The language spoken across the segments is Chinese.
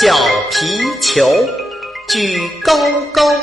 小皮球，举高高，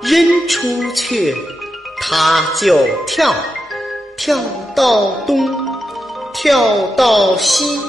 扔出去，它就跳，跳到东，跳到西，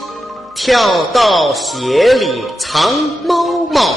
跳到鞋里藏猫猫。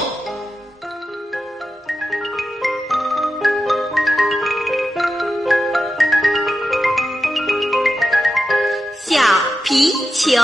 小皮球，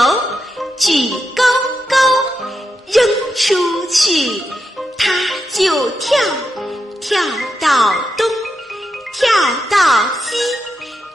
举高高，去，它就跳，跳到东，跳到西，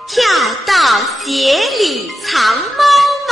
跳到鞋里藏猫猫。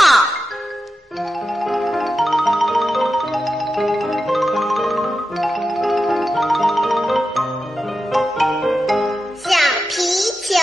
小皮球，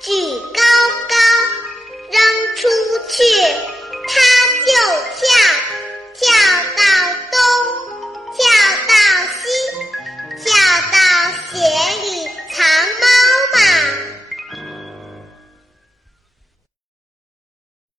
举